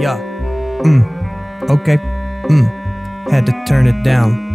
Yeah. Mm. Okay. Mm. Had to turn it down.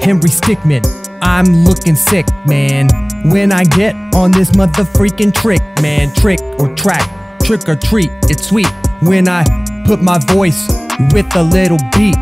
Henry Stickmin. I'm looking sick, man. When I get on this mother freaking trick, man. Trick or track, trick or treat. It's sweet when I put my voice with a little beat.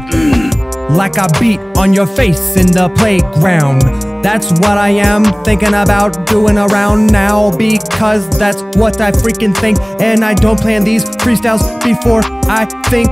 Like I beat on your face in the playground. That's what I am thinking about doing around now because that's what I freaking think. And I don't plan these freestyles before I think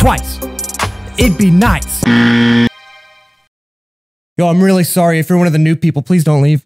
twice. It'd be nice. Yo, I'm really sorry if you're one of the new people. Please don't leave.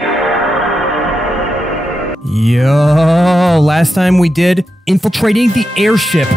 Yo, last time we did infiltrating the airship.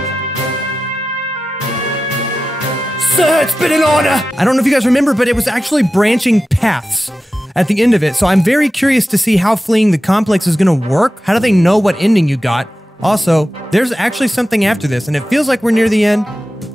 Sir, it's been an honor. I don't know if you guys remember, but it was actually branching paths at the end of it. So I'm very curious to see how fleeing the complex is going to work. How do they know what ending you got? Also, there's actually something after this, and it feels like we're near the end.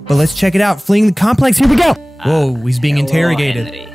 But let's check it out. Fleeing the complex. Here we go. Whoa, ah, he's being Hello, interrogated. Henry.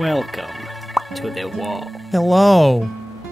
Welcome to the wall. Hello.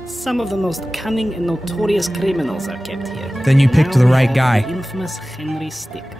Some of the most cunning and notorious criminals are kept here. Then you picked Now the we right have guy. The infamous Henry Stickmin.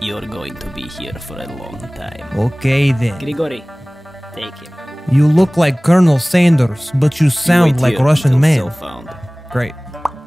You're going to be here for a long time. Okay then. Grigori, take him. You look like Colonel Sanders, but you sound like Russian man. Great.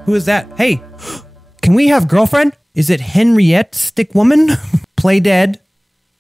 Who is that? Hey, can we have girlfriend? Is it Henriette Stickwoman? Play dead.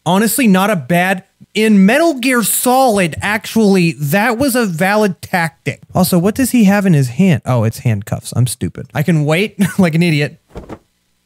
Honestly, not a bad. In Metal Gear Solid, actually, that was a valid tactic. Also, what does he have in his hand? Oh, it's handcuffs. I'm stupid. I can wait like an idiot.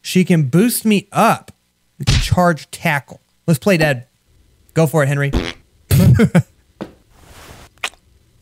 She can boost me up. We can charge tackle. Let's play dead. Go for it, Henry.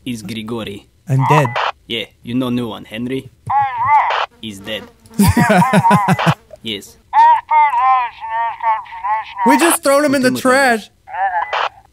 Is Grigori. I'm dead. Yeah, you know new one, Henry. He's dead. yes. We just thrown him in the him trash.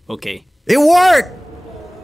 Okay. It worked.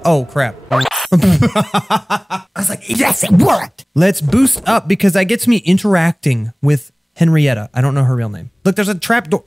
Oh crap. I was like, yes, it worked. Let's boost up because that gets me interacting with Henrietta. I don't know her real name. Look, there's a trap door.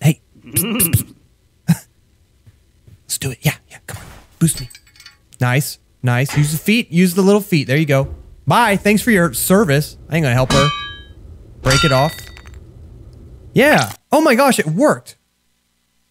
Hey. Let's do it. Yeah, yeah, come on. Boost me. Nice. Nice. Use the feet. Use the little feet. There you go. Bye. Thanks for your service. I ain't gonna help her. Break it off. Yeah. Oh my gosh, it worked.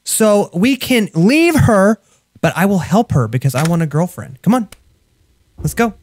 So we can leave her, but I will help her because I want a girlfriend. Come on. Let's go.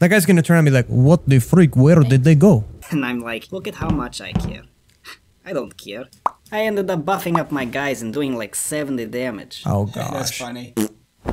That guy's gonna turn on me like, what the freak? Where did they go? And I'm like, look at how much I care. I don't care. I ended up buffing up my guys and doing like 70 damage. Oh god. That's funny.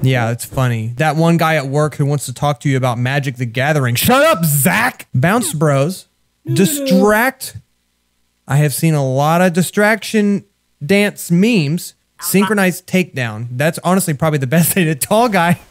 Yeah, it's funny. That one guy at work who wants to talk to you about Magic the Gathering. Shut up, Zach! Bounce Bros. Distract. I have seen a lot of distraction dance memes. Synchronized takedown. That's honestly probably the best thing. A tall guy.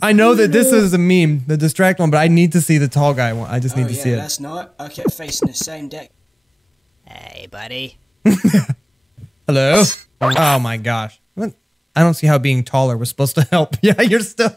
I know that this is a meme, the distract one, but I need to see the tall guy one. I just need Oh to yeah, see it. last night I kept facing the same deck. Hey, buddy. Hello? Oh my gosh. I don't see how being taller was supposed to help. Yeah, you're still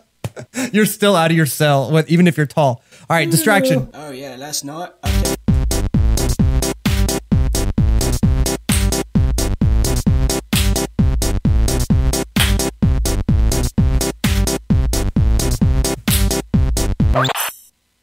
you're still out of your cell, what even if you're tall. All right, distraction. Oh yeah, last night kept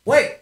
Wait.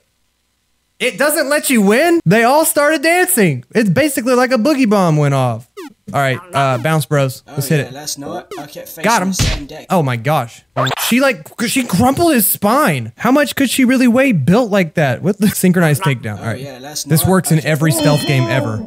It doesn't let you win? They all started dancing. It's basically like a boogie bomb went off. All right, uh bounce bros. Oh Let's yeah, hit it. last night I kept facing Got him. the same deck. Oh my gosh. She like she crumpled his spine. How much could she really weigh built like that? With the synchronized takedown. All right. yeah, last this works I in every stealth game ever.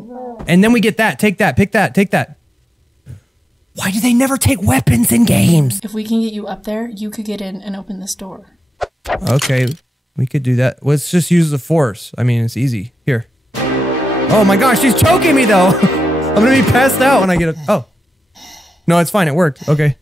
And then we get that. Take that. Pick that. Take that. Why do they never take weapons in games? If we can get you up there, you could get in and open this door. Okay, we could do that. Let's just use the force. I mean, it's easy. Here. Oh my gosh, she's choking me though. I'm gonna be passed out when I get a. Oh. No, it's fine. It worked. Okay.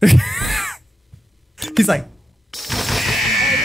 He's like.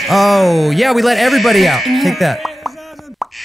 Oh yeah, we let everybody out. Take that.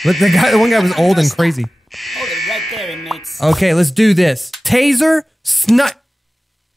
But the guy, the one guy was old and crazy. It. Okay, let's do this. Taser, sni-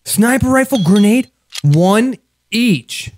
sniper rifle, grenade, one each.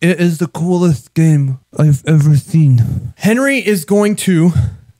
It is the coolest game I've ever seen. Henry is going to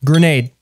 grenade.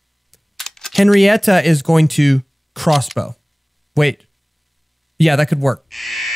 Henrietta is going to crossbow. Wait. Yeah, that could work.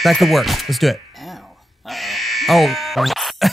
That could work. Let's do it. Ow. Oh.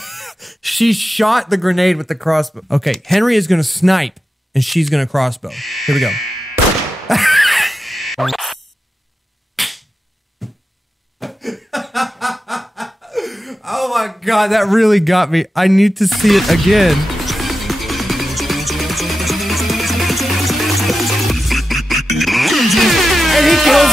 She shot the grenade with the crossbow. Okay, Henry is gonna snipe and she's gonna crossbow. Here we go. oh my god, that really got me. I need to see it again.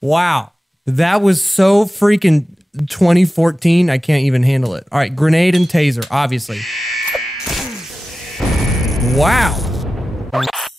Wow. That was so freaking 2014. I can't even handle it. All right, grenade and taser, obviously. Wow.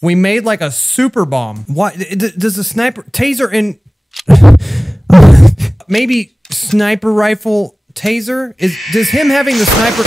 We made like a super bomb. What does the sniper taser and maybe sniper rifle taser is does him having the sniper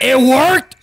It worked.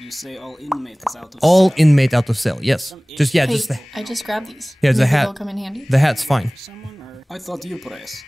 So, you say all inmates out of All cell. inmate out of cell. Yes. Just yeah, Hey, just the I just grabbed these. Yeah, it's a hat. Come in handy. the hat's fine. I thought you press.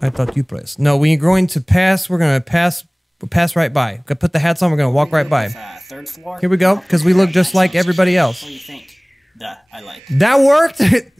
I thought you pressed. No, we're going to pass. We're gonna pass. Pass right by. Gonna put the hats on. We're gonna walk right by. Uh, third floor. Here we go, because we look just like everybody else. What do you think? Duh, I like. That worked.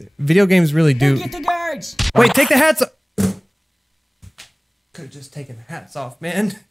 Video games really do. Get the guards. Wait, take the hats. Could have just taken the hats off, man.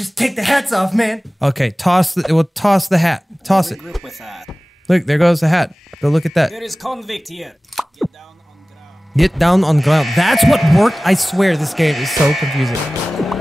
Just take the hats off, man. Okay, toss. The, we'll toss the hat. Toss it. Regroup with that. Look, there goes the hat. Go look at that. There is convict here. Get down on ground. Get down on ground. That's what worked. I swear this game is so confusing.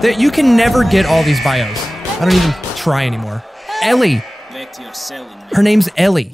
There, you can never get all these bios. I don't even try anymore. Ellie. Back to your cell in Her name's Ellie.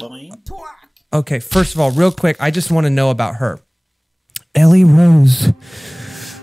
Okay, first of all, real quick, I just want to know about her. Ellie Rose.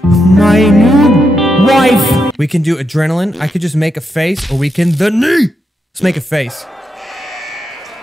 My new wife. We can do adrenaline. I could just make a face, or we can the knee. Let's make a face.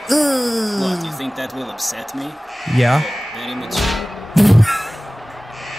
What, you think that will upset me? Yeah. Oh, very much.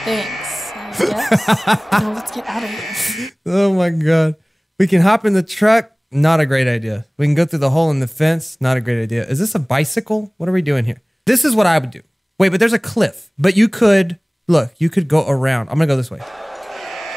Thanks. I guess. no, let's get out of here. Oh my god. We can hop in the truck. Not a great idea. We can go through the hole in the fence. Not a great idea. Is this a bicycle? What are we doing here? This is what I would do. Wait, but there's a cliff. But you could look. You could go around. I'm gonna go this way.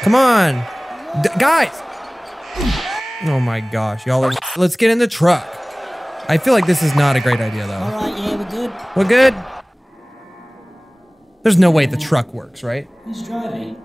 Come on, D- guys. Oh my gosh, y'all are. Let's get in the truck. I feel like this is not a great idea though. Alright, yeah, we're good. We're good. There's no way the truck works, right? Who's driving?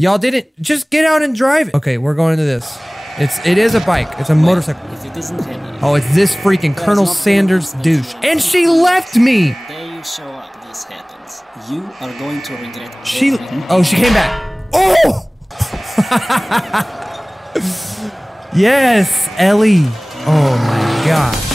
Y'all didn't just get out and drive it. Okay, we're going to this. It's it is a bike. It's a motorcycle. If it isn't heavy, Oh, it's this freaking Colonel Sanders douche. And she left me. day you show up, this happens. You are going to regret She everything. Oh, she came back. Oh! yes, Ellie. Oh my gosh.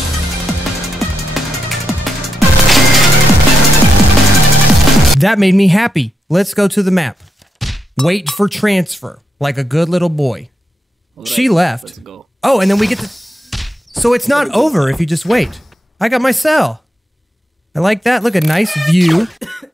That made me happy. Let's go to the map. Wait for transfer like a good little boy. She left. Let's go. Oh, and then we get to. So it's not over if you just wait. I got my cell. I like that. Look, a nice view.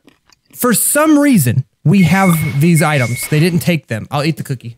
For some reason, we have these items. They didn't take them. I'll eat the cookie.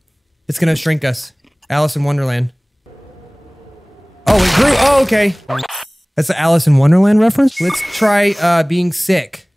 It's gonna shrink us. Alice in Wonderland. Oh, it grew. Oh, okay. That's the Alice in Wonderland reference. Let's try uh, being sick.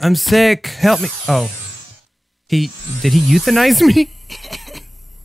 I'm sick. Help me. Oh. He did he euthanize me?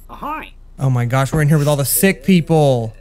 Ahoy! Oh my gosh, we're in here with all the sick people.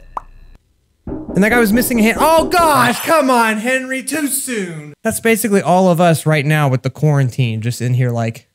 And that guy was missing a hand. Oh gosh, come on, Henry, too soon. That's basically all of us right now with the quarantine, just in here like,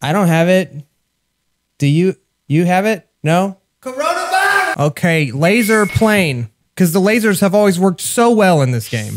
I don't have it. Do you? You have it? No? Coronavirus! Okay, laser plane. Because the lasers have always worked so well in this game.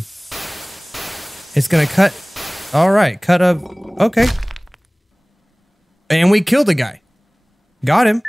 It's gonna cut. All right, cut a. Okay. And we killed a guy. Got him.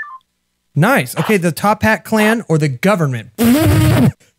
Nice. Okay, the Toppat Clan or the government?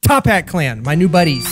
Toppat Clan, my new buddies.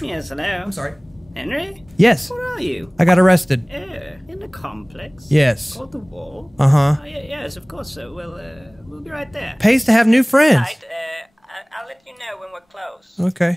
Yes, hello. I'm sorry. Henry? Yes, Where are you? I got arrested. Uh, in the complex? Yes. Called the wall? Uh huh. Oh, yeah, yes, of course, sir. We'll, uh, we'll be right there. Pays to have new friends. Right, uh, I'll let you know when we're close. Okay.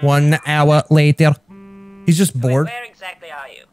One hour later. He's just bored. Where exactly are you?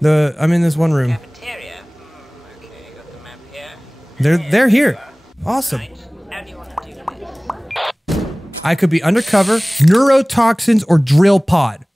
The I'm in this one room. Cafeteria? Hmm, okay, got the map here. They're they're here. Awesome. I could be undercover, neurotoxins, or drill pod.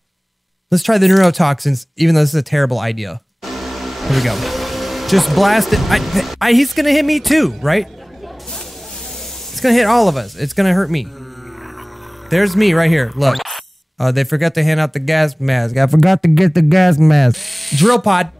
Let's try the neurotoxins, even though this is a terrible idea. Here we go. Just blast it. I, I, he's gonna hit me too, right? It's gonna hit all of us. It's gonna hurt me. There's me right here. Look. Uh, they forgot to hand out the gas mask. I forgot to get the gas mask. Drill pod.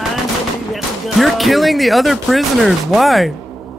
You're killing the other prisoners. Why?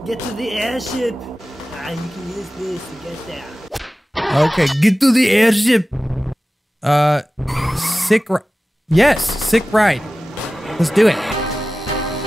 Get to the airship. Ah, you can use this to get there. Okay, get to the airship. Uh, sick. Ri- yes, sick ride. Let's do it.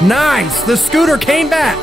Nice. The scooter came back,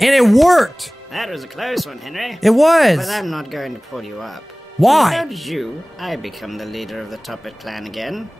and it worked. That was a close one, Henry. It was. But I'm not going to pull you up. Why? Without you, I become the leader of the Toppat clan again.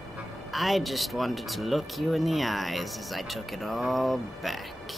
I just wanted to look you in the eyes as I took it all back.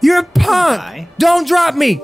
You're a punk. Goodbye. Don't drop me.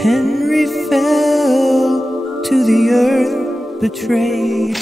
Henry fell to the earth, betrayed.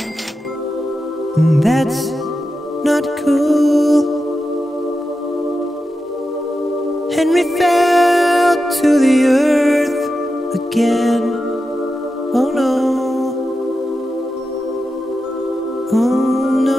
And That's not cool. Henry fell to the earth again. Oh no. Oh no.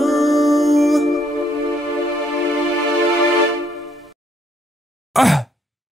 Ugh,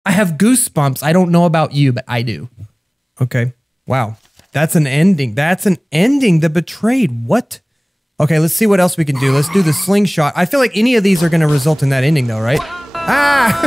I have goosebumps. I don't know about you, but I do. Okay. Wow. That's an ending. That's an ending. The betrayed. What? Okay, let's see what else we can do. Let's do the slingshot. I feel like any of these are going to result in that ending, though, right? Ah!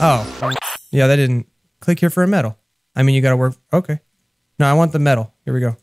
oh. Yeah, that didn't. Click here for a medal. I mean, you got to work. Okay. No, I want the medal. Here we go.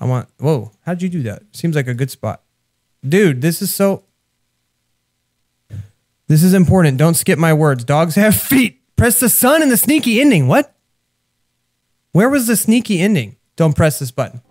I want. Whoa. How'd you do that? Seems like a good spot. Dude, this is so. This is important. Don't skip my words. Dogs have feet. Press the sun in the sneaky ending. What? Where was the sneaky ending? Don't press this button.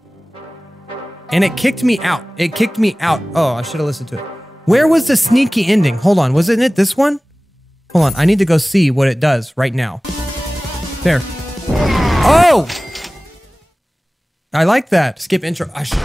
And it kicked me out. It kicked me out. Oh, I should have listened to it. Where was the sneaky ending? Hold on. Wasn't it this one? Hold on. I need to go see what it does right now. There. Oh! I like that. Skip intro. I should.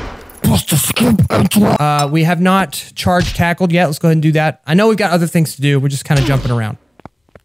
Uh, we have not charge tackled yet. Let's go ahead and do that. I know we've got other things to do. We're just kind of jumping around.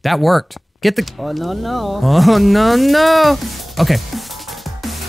That worked. Get the. Oh no no. Oh no no. Okay.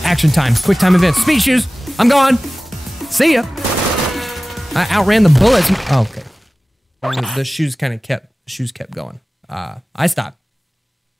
Action time. Quick time events. Speed shoes. I'm gone. See ya. I outran the bullets. Oh, okay. The, shoes kind of kept. Shoes kept going. Uh, I stopped,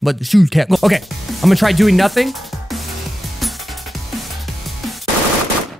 but the shoes kept. Going. Okay. I'm gonna try doing nothing.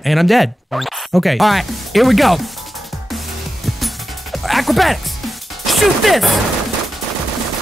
And I'm dead. Okay. All right. Here we go. Acrobatics. Shoot this.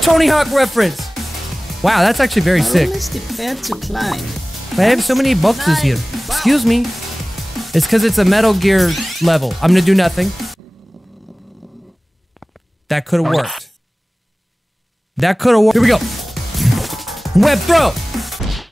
Tony Hawk reference. Wow, that's actually very sick. to climb. I have so many boxes here. Excuse me. It's because it's a Metal Gear level. I'm gonna do nothing. That could have worked. That could have worked. Here we go. Web throw.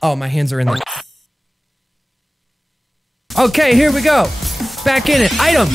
Oh, my hands are in there. Okay, here we go. Back in it. Item.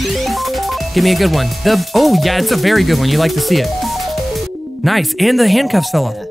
Give me a good one. The oh yeah, it's a very good one. You like to see it. Nice. And the handcuffs fell off.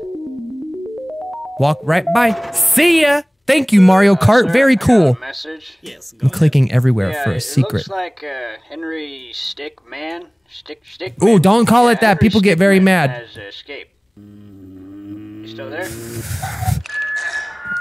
Walk right by. See ya. Thank you, Mario Kart. Very cool. Message. Yes, go I'm clicking everywhere Yeah, for a it secret. looks like uh, Henry Stickman. Stick Stick. Ooh, don't call it that. People get very mad. Has escaped. You still there?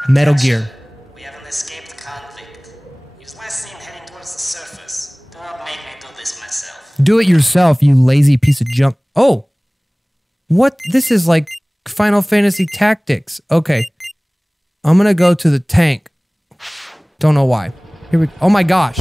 Metal Gear. We have an escaped convict. He was last seen heading towards the surface. Do not make me do this myself. Do it yourself, you lazy piece of junk. Oh. What? This is like Final Fantasy Tactics. Okay. I'm going to go to the tank. Don't know why. Here we Oh my gosh.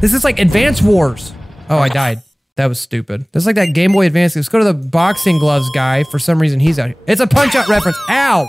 This is like Advance Wars. Oh, I died. That was stupid. That's like that Game Boy Advance. Let's go to the boxing gloves guy. For some reason, he's out here. It's a punch out reference. Ow.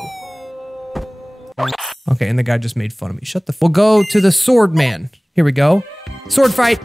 Okay, and the guy just made fun of me. Shut the. We'll go to the sword man. Here we go. Sword fight.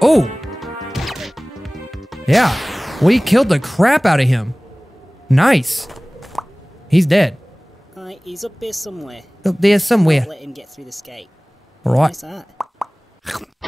Oh. Yeah. We killed the crap out of him. Nice. He's dead. He's up there somewhere. Up there somewhere. Let him get through this gate. All right. Nice.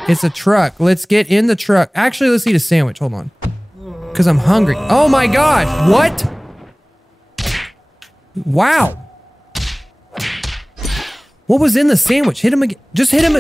It's a truck. Let's get in the truck. Actually, let's eat a sandwich. Hold on. Because I'm hungry. Oh my god. What? Wow. What was in the sandwich? Hit him again. Just hit him.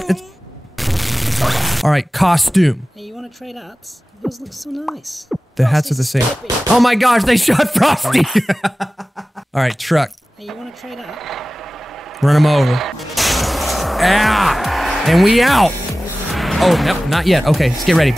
All right, costume. Hey, you want to trade hats? Those look so nice. The hats are the same. Oh my gosh, they shot Frosty. All right, truck. Hey, you want to trade hat? Run him over. Ah! And we out. Oh, no, not yet. Okay, let's get ready.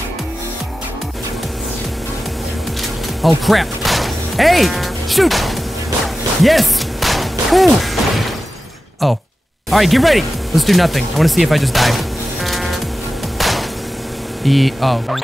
Oh, crap. Hey! Shoot! Yes! Ooh! Oh. Alright, get ready! Let's do nothing. I want to see if I just die. E oh.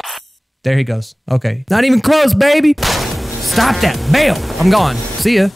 There he goes. Okay. Not even close, baby! Stop that! Bail! I'm gone. See ya.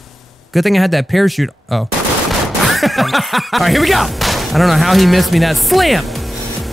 Good thing I had that parachute. Oh. Alright, here we go! I don't know how he missed me that. Slam!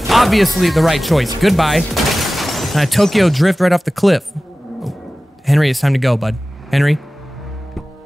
Obviously the right choice. Goodbye. And I Tokyo drift right off the cliff. Oh. Henry, it's time to go, bud. Henry.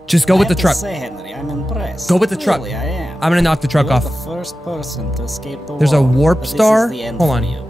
Just go I with the truck. say, Henry, I'm impressed. Go with the truck. Really, I am. I'm gonna knock the truck You're off. the first person to escape the There's a warp but this is star? Hold on.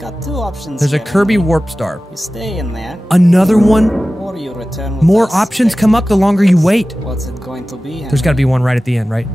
You. Got two options. There's a Kirby Henry. warp star. You stay in there, Another one? or you return with More options come up the longer you wait. What's it going to be? There's gotta be one right at the end, right?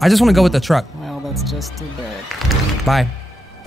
I just wanna go with the truck. Well, that's just too bad. Bye.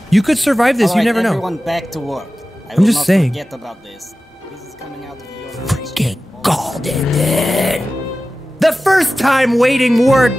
You could survive this, you Alright, never know. everyone back to work. I I'm just saying. Forget about this. This is coming out of your Freaking golden, dude. The first time waiting worked.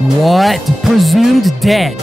What? Presumed dead.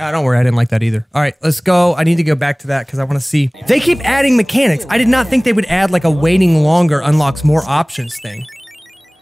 Ah, don't worry, I didn't like that either. All right, let's go. I need to go back to that because I want to see. They keep adding mechanics. I did not think they would add like a waiting longer unlocks more options thing.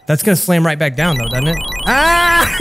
That's gonna slam right back down though, doesn't it? Ah!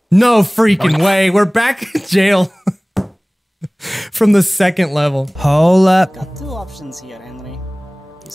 no freaking way. We're back in jail. From the second level. Hold up. Got two options here, Henry.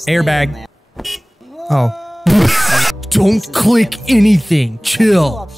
Airbag. Oh. Don't click anything. Two Chill.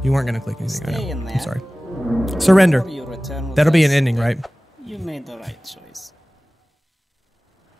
Options here, Henry. You weren't gonna click anything. I Stay in know. there. I'm sorry. Surrender. Or you return with That'll be an ending, right? You made the right choice.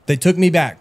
They took me back.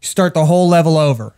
Start the whole level over.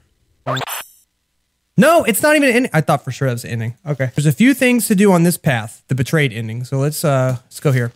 No, it's not even an ending. I thought for sure that was an ending. Okay. There's a few things to do on this path, the betrayed ending. So let's uh let's go here.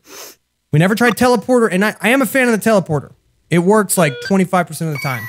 We never tried teleporter, and I, I am a fan of the teleporter. It works like 25% of the time.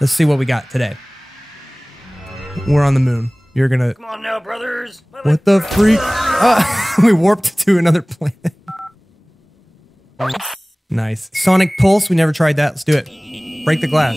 Let's see what we got today. We're on the moon. You're gonna Come on now, brothers. What the freak? Uh, we warped to another planet. nice. Sonic Pulse. We never tried that. Let's do it. Break the glass.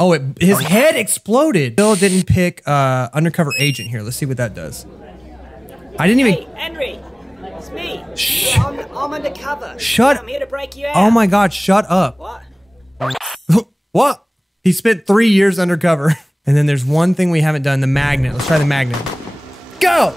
Oh, it, his head exploded. Bill didn't pick uh, Undercover Agent here. Let's see what that does. I didn't even. Hey, Henry! It's me! Shh. I'm, I'm undercover. Shut- I'm here to break you out. Oh my god, shut up. What? what? He spent three years undercover. And then there's one thing we haven't done the magnet. Let's try the magnet. Go!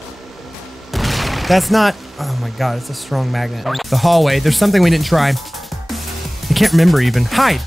That's not. Oh my god, it's a strong magnet. The hallway. There's something we didn't try. I can't remember even. Hide.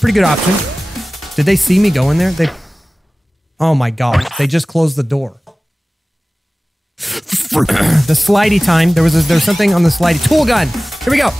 Pretty good option. Did they see me go in there? They. Oh my god. They just closed the door. the slidey time. There was a, there was something on the slidey tool gun. Here we go.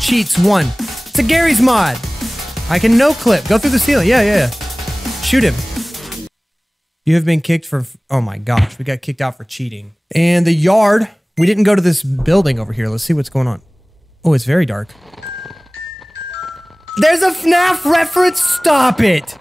Cheats one. It's a Garry's Mod. I can no clip. Go through the ceiling. Yeah, yeah. yeah. Shoot him. You have been kicked for. Oh my gosh, we got kicked out for cheating. And the yard. We didn't go to this building over here. Let's see what's going on. Oh, it's very dark. There's a FNAF reference. Stop it.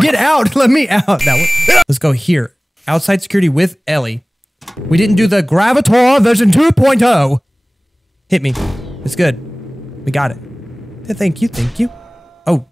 Get out. Let me out. That one. Let's go here. Outside security with Ellie. We didn't do the Gravatar version 2.0. Hit me. It's good. We got it. Thank you. Thank you. Oh.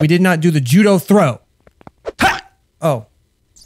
We did not do the judo throw. Ha! Oh.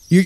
You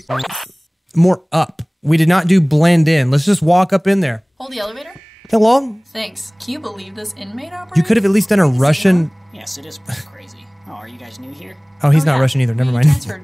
more up. We did not do blend in. Let's just walk up in there. Hold the elevator? Hello? Thanks. Can you believe this inmate operator? You could have at least done a Russian. Yes, it is pretty crazy. Oh, are you guys new here? Oh, he's Oh, not yeah. Russian either. Never We mind. transferred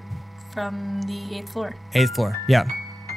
from the eighth floor. Eighth floor. Yeah.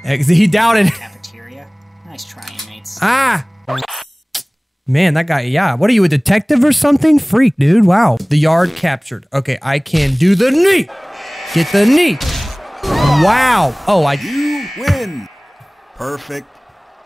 Ex- He doubted. Cafeteria. Nice trying, mates. Ah! Man, that guy, yeah. What are you, a detective or something? Freak, dude. Wow. The yard captured. Okay, I can do the knee. Get the knee. Wow. Oh, I. You win. Perfect.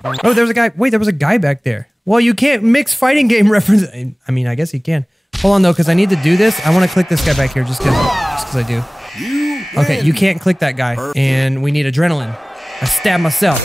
Oh, there's a guy. Wait, there was a guy back there. Well, you can't mix fighting game reference. I mean, I guess he can. Hold on though, because I need to do this. I want to click this guy back here just because just 'cause I do. You Okay, you can't click that guy. And we need adrenaline. I stabbed myself.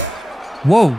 Whoa.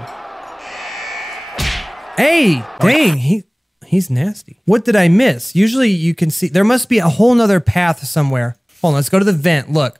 Hey, oh, dang, he he's nasty. What did I miss? Usually you can see there must be a whole nother path somewhere. Hold on, let's go to the vent. Look.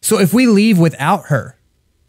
So if we leave without her,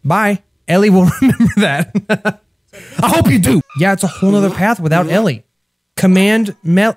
bye. Ellie will remember that. I hope you do. Yeah, it's a whole nother path without Ellie. Command Mel.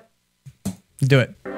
Do it. I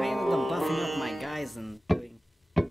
ended up buffing up my guys and doing.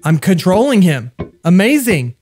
I'm controlling him. Amazing.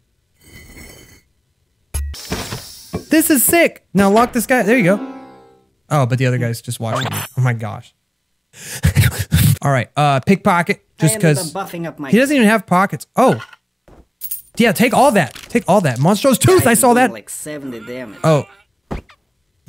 This is sick. Now lock this guy. There you go. Oh, but the other guy's just watching me. Oh my gosh. All right. Uh, pickpocket. Just because buffing up my he doesn't even have pockets. Oh. Yeah, take all that. Take all that. Monstrous tooth. I guys saw that. Like 70 damage. Oh.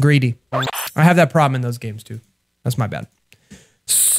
Greedy. I have that problem in those games too. That's my bad.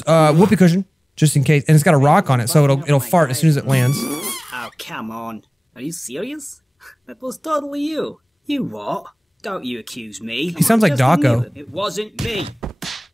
Uh, whoopee cushion, just in case, and it's got a rock on it, so it'll it'll fart as soon as it lands. Oh, come on. Are you serious? That was totally you. You what? Don't you accuse me. He sounds like Daco. It wasn't me.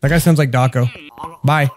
That guy sounds like Daco. Bye.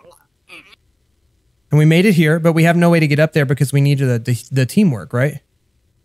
And we made it here, but we have no way to get up there because we need the, the, the teamwork, right?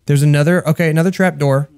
There's another, okay, another trap door.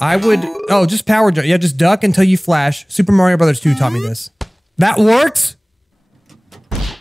I would, oh, just power jump. Yeah, just duck until you flash. Super Mario Brothers 2 taught me this. That works?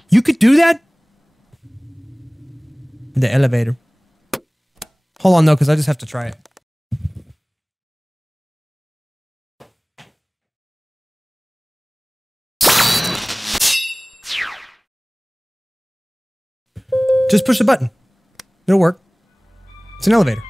You could do that? The elevator. Hold on though, because I just have to try it. Just push the button. It'll work. It's an elevator.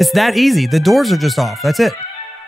It's that easy. The doors are just off. That's it.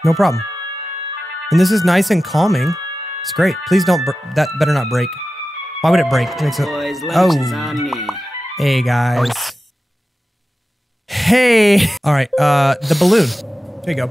No problem. And this is nice and calming. It's great. Please don't. Br- that better not break. Why would it break? It makes it- Boys, oh. Hey guys. Hey. All right. Uh, the balloon. There you go.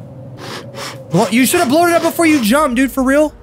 Blow- you should have blown it up before you jumped, dude. For real.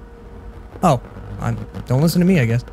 Oh, I'm, don't listen to me. I guess.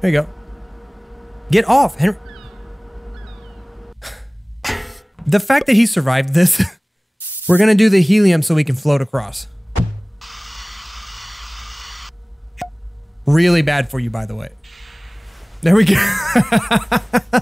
There you go. Get off, Henry. The fact that he survived this. We're gonna do the helium so we can float across. Really bad for you, by the way. There we go.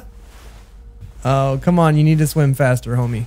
oh, come on. You need to swim faster, homie.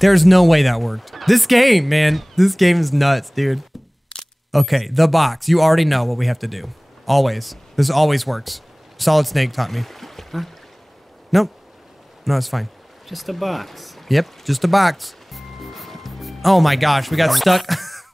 There's no way that worked. This game, man. This game is nuts, dude. Okay, the box. You already know what we have to do. Always. This always works. Solid Snake taught me. Nope. No, it's fine. Just a box. Yep, just a box. Oh my gosh, we got stuck.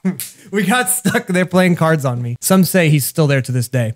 we got stuck there playing cards on me. Some say he's still there to this day.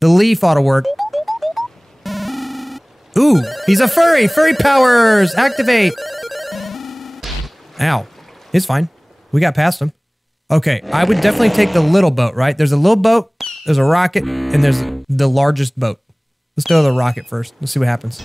The leaf ought to work. Ooh, he's a furry. Furry powers activate. Ow, it's fine. We got past him. Okay, I would definitely take the little boat, right? There's a little boat, there's a rocket, and there's the largest boat. Let's go to the rocket first. Let's see what happens.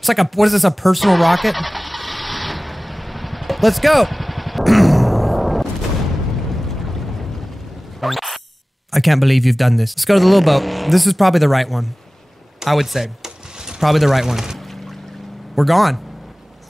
It's like a, what is this, a personal rocket? Let's go. I can't believe you've done this. Let's go to the little boat. This is probably the right one. I would say. Probably the right one. We're gone.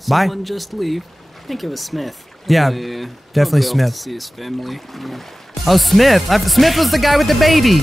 Bye. Someone just leave. I think it was Smith. Yeah, Yeah, definitely Smith. See his family. Yeah. Oh, Smith. I, Smith was the guy with the baby.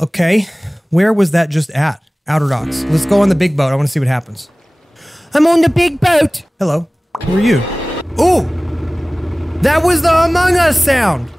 Okay, where was that just at? Outer Docks. Let's go on the big boat. I want to see what happens. I'm on the big boat. Hello. Who are you? Ooh, that was the Among Us sound.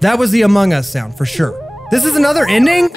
That was the Among Us sound for sure. This is another ending?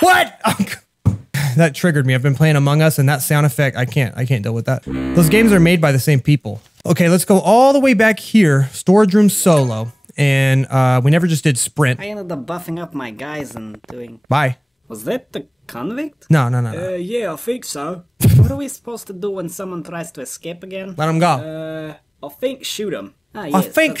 What? that triggered me. I've been playing Among Us and that sound effect, I can't I can't deal with that. Those games are made by the same people. Okay, let's go all the way back here. Storage room solo. And uh we never just did sprint. I ended up buffing up my guys and doing. Bye. Was that the convict? No, no, no, no. Uh, yeah, I think so. what are we supposed to do when someone tries to escape again? Let him go. Uh, I think shoot him. Ah, I think that sounds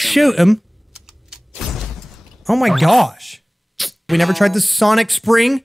shoot him. Oh my gosh. We never tried the Sonic Spring,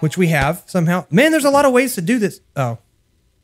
which we have somehow. Man, there's a lot of ways to do this. Oh.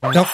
Nope.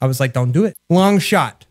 I was like, don't do it. Long shot.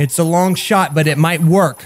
It's a long shot, but it might work.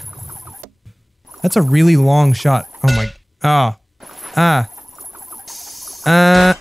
That's a really long shot. Oh my. Oh. Ah. Uh.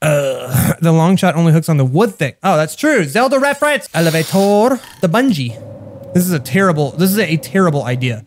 Uh, the long shot only hooks on the wood thing. Oh, that's true. Zelda reference. Elevator. The bungee. This is a terrible. This is a terrible idea.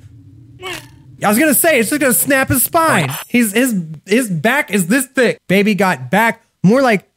I was gonna say it's just gonna snap his spine. He's his his back is this thick. Baby got back. More like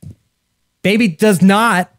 baby does not.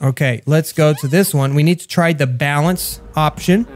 Okay, let's go to this one. We need to try the balance option.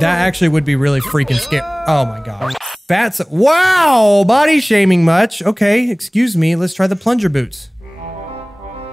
That actually would be really freaking scary. Oh my god. That's wow, body shaming much. Okay, excuse me. Let's try the plunger boots.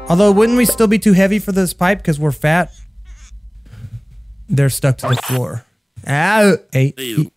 Although, wouldn't we still be too heavy for this pipe because we're fat? They're stuck to the floor. Ow. Hey. e-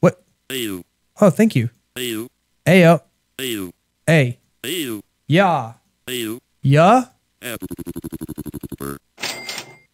What? Oh, thank you. Ayo. Hey. Yeah. Yeah.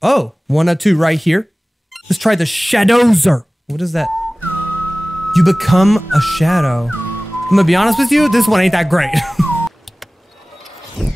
Oh, one or two right here. Let's try the Shadowzer. What is that? You become a shadow. I'm gonna be honest with you, this one ain't that great.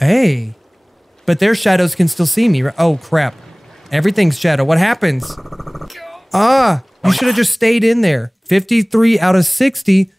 hey. But their shadows can still see me. Oh, crap. Everything's shadow. What happens? Ah, you should have just stayed in there. 53 out of 60.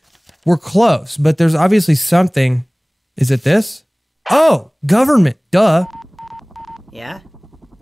We're close, but there's obviously something. Is it this? Oh, government. Duh. Yeah?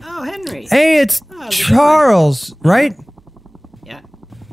Oh, Henry. Hey, it's going? Charles, right? Yeah.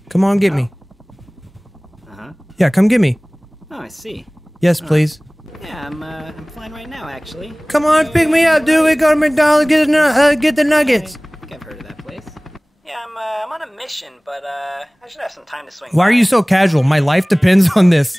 Come on, get me. Uh-huh. Yeah, come get me. Oh, I see. Yes, please. Yeah, I'm, uh, I'm flying right now, actually. Come on, pick me up, dude. We go to McDonald's, get the, uh, get the nuggets. I think I've heard of that place. Yeah, I'm, uh, I'm on a mission, but, uh, I should have some time to swing Why are you so casual? My life depends on this.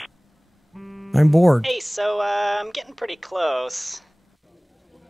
I'm bored. Hey, so, uh, I'm getting pretty close.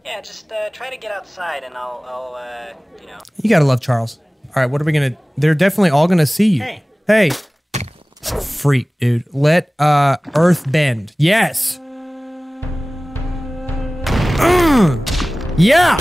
Yeah, just, uh, try to get outside and I'll, I'll, uh, you know. You gotta love Charles. All right, what are we gonna? They're definitely all gonna see you. Hey. Hey. Freak, dude. Let uh Earth bend. Yes. Mm. Yeah.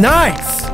Nice.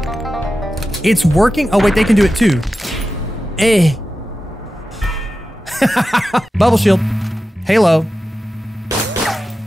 It's working. Oh wait, they can do it too. Eh. Bubble shield. Halo.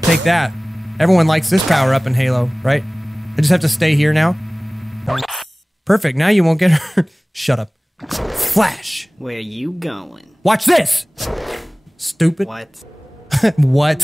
Take that. Everyone likes this power up in Halo, right? I just have to stay here now. Perfect. Now you won't get hurt. Shut up. Flash. Where are you going? Watch this. Stupid. What? what?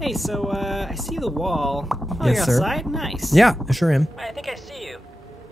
Hey, so, uh, I see the wall. Oh, Yes, you're sir. outside? Nice. yeah, I sure am. I think I see you.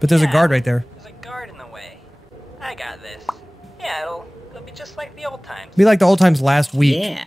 But there's a guard right there. There's a guard in the way. I got this. Yeah, it'll, it'll be just like the old times. Be like the old times last week. Yeah.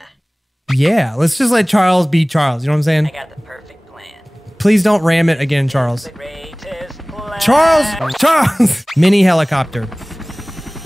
Yeah, let's just let Charles be Charles. You know what I'm saying? I got the perfect plan. Please don't ram it again, Charles. The plan. Charles! Charles! Mini helicopter.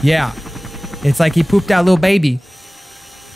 Yeah. It's like he pooped out a little baby.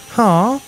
Huh?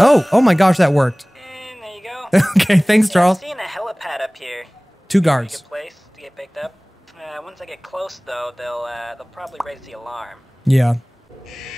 Oh, oh my gosh, that worked. And there you go. okay, thanks, Charles. Seeing a helipad up here. Two Pretty guards. good place to get picked up. Uh, once I get close, though, they'll uh, they'll probably raise the alarm. Yeah.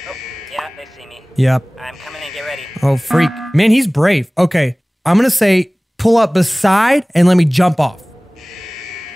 Oh, yeah, they see me. Yep. I'm coming in. Get ready. Oh, freak. Man, he's brave. Okay. I'm going to say pull up beside and let me jump off.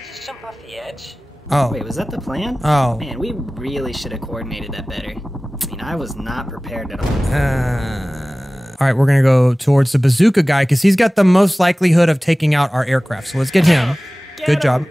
Just jump off the edge. Oh. Wait, was that the plan? Oh. Man, we really should have coordinated that better. I mean, I was not prepared at all. Uh, all right, we're going to go towards the bazooka guy because he's got the most likelihood of taking out our aircraft. So let's get him. Good job.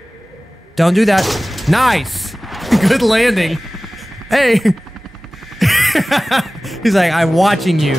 Don't do that. Nice. Good landing. Hey. he's like, I'm watching you.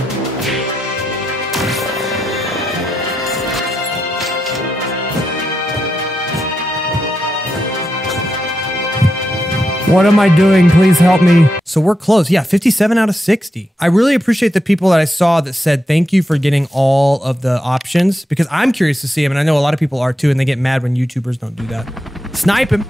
What am I doing? Please help me. So we're close. Yeah, 57 out of 60. I really appreciate the people that I saw that said thank you for getting all of the options because I'm curious to see them and I know a lot of people are too and they get mad when YouTubers don't do that. Snipe him.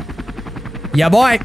Yeah, boy.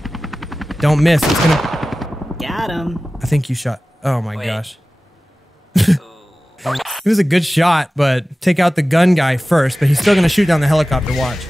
Don't miss. It's gonna. Got him. I think you shot. Oh my gosh. it was a good shot, but take out the gun guy first, but he's still gonna shoot down the helicopter. Watch.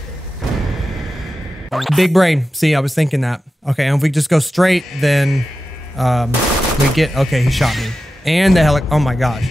Big brain. See, I was thinking that. Okay, and if we just go straight, then um, we get. Okay, he shot me. And the heli. Oh my gosh.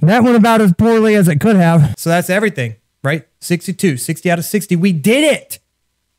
That went about as poorly as it could have. So that's everything, right? 62, 60 out of 60. We did it!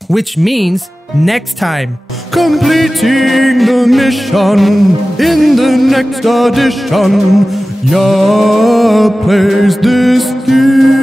Which means next time, completing the mission in the next edition. Yeah, plays this game.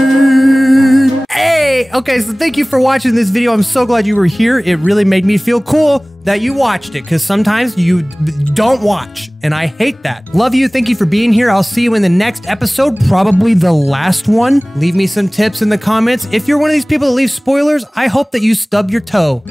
Hey, okay, so thank you for watching this video. I'm so glad you were here. It really made me feel cool that you watched it because sometimes you don't watch, and I hate that. Love you. Thank you for being here. I'll see you in the next episode, probably the last one. Leave me some tips in the comments. If you're one of these people that leave spoilers, I hope that you stub your toe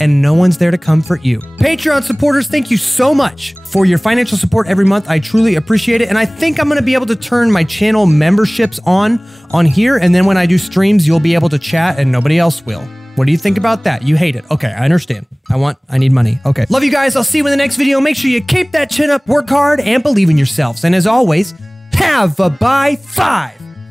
and no one's there to comfort you. Patreon supporters, thank you so much for your financial support every month. I truly appreciate it. And I think I'm going to be able to turn my channel memberships on on here. And then when I do streams, you'll be able to chat and nobody else will. What do you think about that? You hate it. Okay, I understand. I want, I need money. Okay. Love you guys. I'll see you in the next video. Make sure you keep that chin up, work hard, and believe in yourselves. And as always, have a bye five.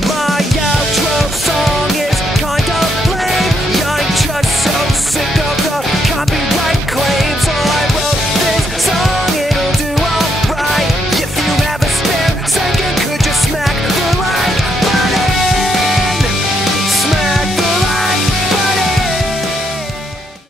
My outro song.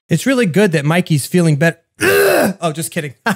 It's really good that Mikey's feeling better. oh, just kidding.